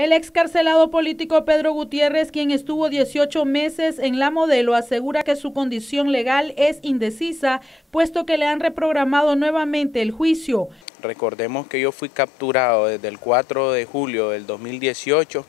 El excarcelado político Pedro Gutiérrez, quien estuvo 18 meses en la modelo, asegura que su condición legal es indecisa, puesto que le han reprogramado nuevamente el juicio. Recordemos que yo fui capturado desde el 4 de julio del 2018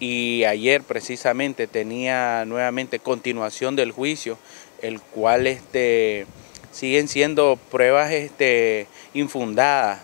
y ayer precisamente tenía nuevamente continuación del juicio, el cual este, siguen siendo pruebas este, infundadas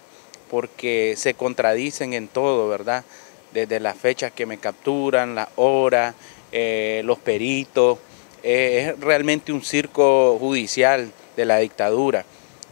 porque se contradicen en todo, ¿verdad? Desde las fechas que me capturan, las horas, eh, los peritos. Es realmente un circo judicial de la dictadura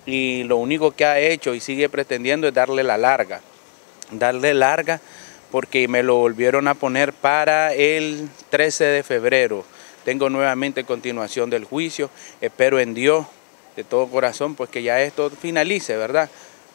y lo único que ha hecho y sigue pretendiendo es darle la larga, darle larga porque me lo volvieron a poner para el 13 de febrero. Tengo nuevamente continuación del juicio, espero en Dios de todo corazón pues que ya esto finalice, ¿verdad?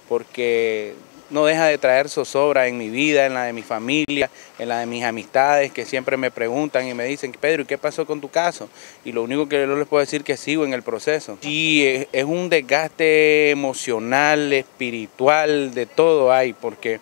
Porque no deja de traer zozobra en mi vida, en la de mi familia, en la de mis amistades que siempre me preguntan y me dicen, Pedro, ¿y qué pasó con tu caso? Y lo único que yo les puedo decir es que sigo en el proceso. Sí, es un desgaste emocional, espiritual, de todo hay, porque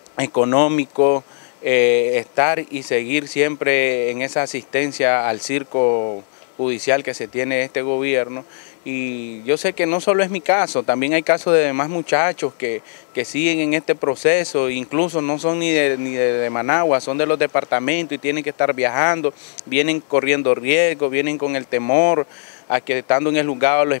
económico, eh, estar y seguir siempre en esa asistencia al circo judicial que se tiene este gobierno y yo sé que no solo es mi caso, también hay casos de demás muchachos que, que siguen en este proceso, incluso no son ni de, ni de, Managua, son de los departamentos y tienen que estar viajando, vienen corriendo riesgo, vienen con el temor a que estando en el juzgado les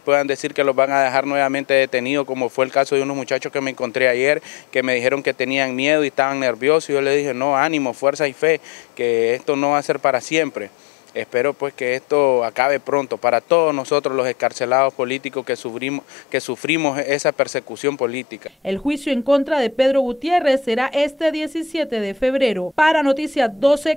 puedan decir que los van a dejar nuevamente detenidos, como fue el caso de unos muchachos que me encontré ayer, que me dijeron que tenían miedo y estaban nerviosos, y yo les dije, no, ánimo, fuerza y fe, que esto no va a ser para siempre. Espero pues que esto acabe pronto para todos nosotros los escarcelados políticos que sufrimos, que sufrimos esa persecución política. El juicio en contra de Pedro Gutiérrez será este 17 de febrero. Para Noticias 12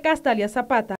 Castalia Zapata.